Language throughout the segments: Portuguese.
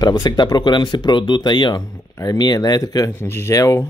Pra você que tá procurando esse produto aí, ó. Arminha elétrica de gel.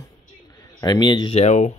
Arminha de gel.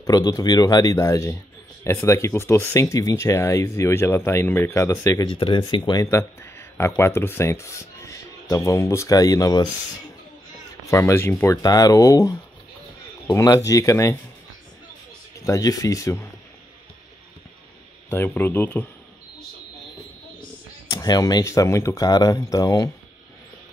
O produto virou raridade. Essa daqui custou 120 reais e hoje ela tá aí no mercado a cerca de 350 a 400. Então vamos buscar aí novas formas de importar ou vamos nas dicas, né? Tá difícil. Tá aí o produto. Realmente está muito cara, então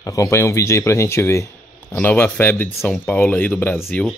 acompanha um vídeo aí pra gente ver. A nova febre de São Paulo aí do Brasil,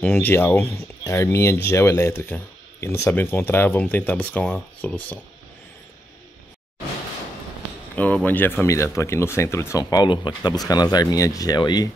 mundial, é a arminha de gel elétrica. Quem não sabe encontrar, vamos tentar buscar uma solução. Oh, bom dia família, tô aqui no centro de São Paulo, aqui tá buscando as arminhas de gel aí.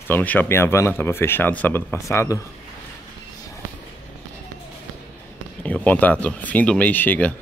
Estou no Shopping Havana, tava fechado sábado passado. E o contato, fim do mês chega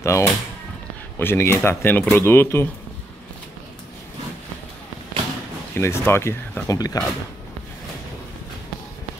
Então, hoje ninguém tá tendo produto. Aqui no estoque tá complicado.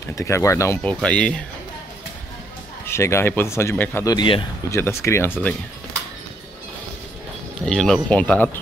Vai ter que aguardar um pouco aí. Chegar a reposição de mercadoria o dia das crianças aí. Aí de novo contato.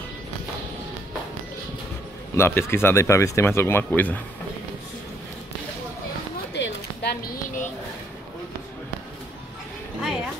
Dá uma pesquisada aí pra ver se tem mais alguma coisa. modelo da Mini. Ah, é?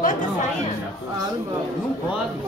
Quantas saia? Ah, não, não pode.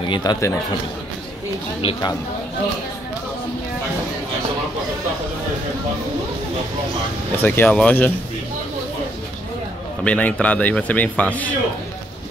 Ninguém tá tendo, né, família? Complicado. Essa aqui é a loja. Também na entrada aí vai ser bem fácil.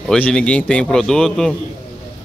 Hoje ninguém tem produto.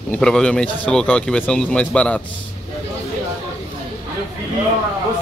E provavelmente esse local aqui vai ser um dos mais baratos. Você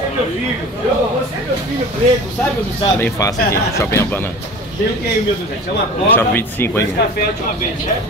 é meu filho, você é meu filho preto, sabe ou não sabe? Bem fácil aqui, Shopping Havana. Tem o que aí, meu Deus? É uma coca. Shopping 25 dois aí. café a última vez, certo?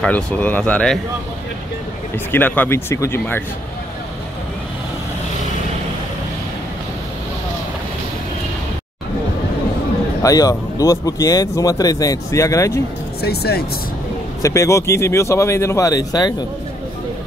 Carlos Souza Nazaré. Esquina com a 25 de março. Aí ó, duas por 500, uma 300. E a grande? 600. Você pegou 15 mil só pra vender no varejo, certo?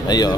Aí ó.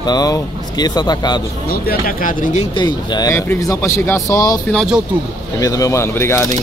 Então, esqueça atacado. Não tem atacado, ninguém tem. Já era. É previsão para chegar só final de outubro. Beleza, meu mano. Obrigado, hein?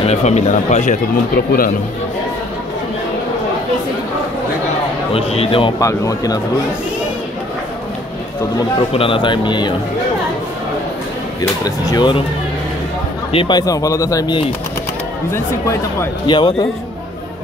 É minha família na Pajé, todo mundo procurando. Hoje deu um apagão aqui nas luzes. Todo mundo procurando as arminhas aí, ó. Virou preço de ouro. E aí, paizão, fala das arminhas aí. 250, pai. E a outra? Varejo,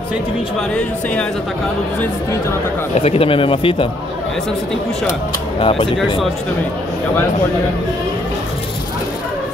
120 varejo, 100 reais atacado, 230 no atacado. Essa aqui também é a mesma fita? Essa você tem que puxar. Ah, Essa pode é de airsoft também. É várias bolinhas.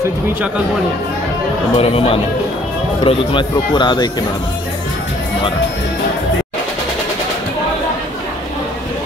120 já com as bolinhas. Demorou, meu mano. Produto mais procurado aí, queimado. Bora.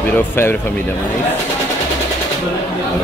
Virou febre, família, mas...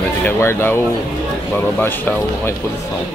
Vai ter que aguardar o valor baixar o- a reposição.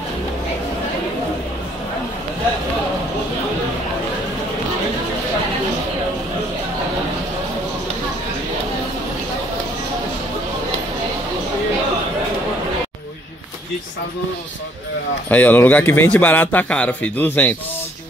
Aí, ó, no lugar que vende barato tá caro, filho. 200.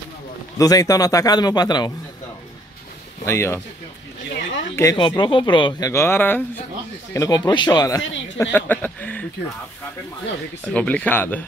Duzentão no atacado, meu patrão? Aí, ó. Quem comprou, comprou. Agora, quem não comprou, chora. Tá complicado.